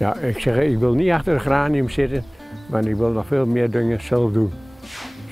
Ja, ik zeg, ik wil niet achter een granium zitten, maar ik wil nog veel meer dingen zelf doen.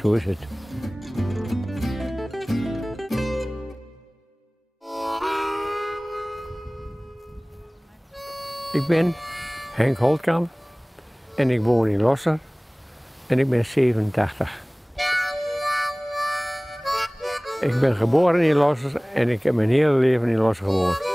Zo is het. Ik ben Henk Holtkamp en ik woon in Losser en ik ben 87. Ik ben geboren in Losser en ik heb mijn hele leven in Losser gewoond.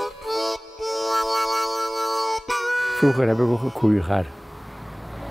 Vroeger heb ik ook koeien gehad.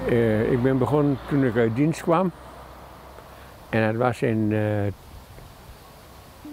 Eh, ik ben begonnen toen ik uit dienst kwam. En dat was in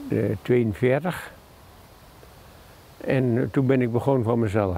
uh, 42. En toen ben ik begonnen voor mezelf.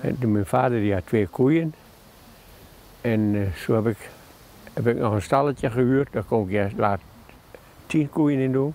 En toen mijn vader die had twee koeien. En eh, zo heb ik, heb ik nog een stalletje gehuurd. Daar kon ik eerst laat tien koeien in doen.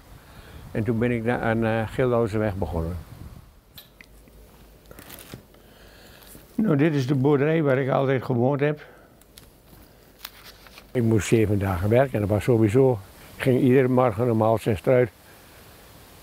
En toen ben ik aan uh, Gildozeweg begonnen. Nou, dit is de boerderij waar ik altijd gewoond heb. Ik moest zeven dagen werken en dat was sowieso. Ik ging iedere morgen half zes eruit.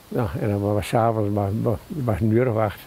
Nou, en dan was s'avonds was een deurwacht.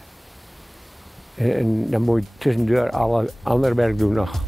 En, en dan moet je tussendoor alle ander werk doen nog.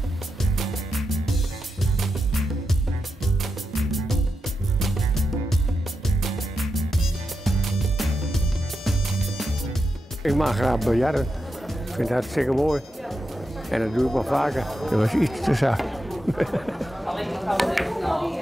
Ik mag graag biljarten. Ik vind het hartstikke mooi. En dat doe ik wel vaker. Dat was iets te zacht.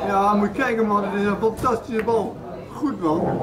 Ja, moet je kijken man, het is een fantastische bal. Goed man.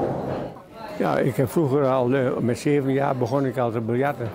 Ja, ik heb vroeger al, eh, met zeven jaar begon ik al te biljarten.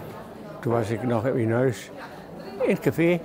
Toen was ik nog in huis, in het café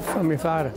van mijn vader.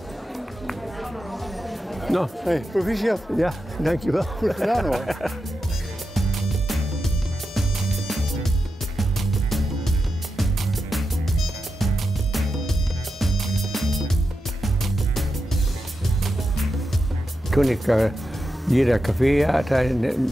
Nou, Hey, proficiat. ja, dankjewel. Goed gedaan hoor. Toen ik uh, hier dat café had,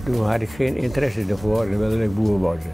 toen had ik geen interesse ervoor. Dan wilde ik boer worden.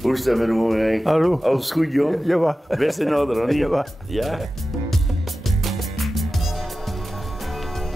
Hoe is het met de Hallo. Alles goed, jong? Jawel. Best in orde, niet? Jawel. Ja.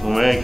Mike,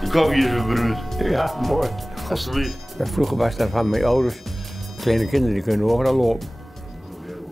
de koffie is verbruikt. Ja, mooi. Alsjeblieft. Ja, vroeger was dat van mijn ouders. Kleine kinderen die kunnen overal lopen.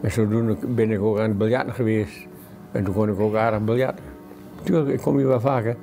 En zodoende ben ik ook aan het biljarten geweest. En toen kon ik ook aardig biljarten. Tuurlijk, ik kom hier wel vaker.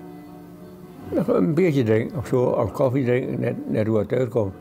Een beetje drinken of zo, of koffie drinken, net, net hoe het uitkomt.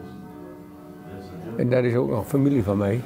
En dat is ook nog familie van mij.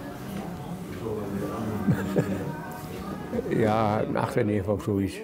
ja, een achterneef of zoiets.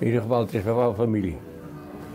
In ieder geval, het is wel familie.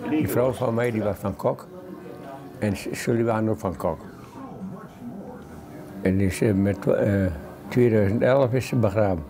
Die vrouw van mij die was van Kok. En jullie waren ook van Kok. En is, eh, met uh, 2011 is ze begraven.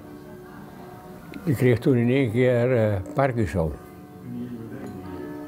Ik kreeg toen in één keer uh, Parkinson.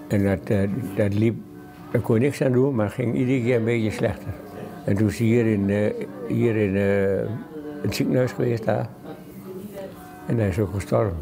En dat, uh, dat liep, daar kon je niks aan doen, maar ging iedere keer een beetje slechter. En toen is hij hier in, uh, hier in het ziekenhuis geweest daar. En hij is ook gestorven.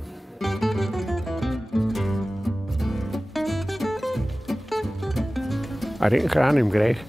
Als ik een granium kreeg,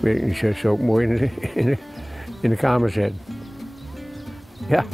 weet ik niet, zou ik mooi in de, in de, in de kamer zetten. Ja.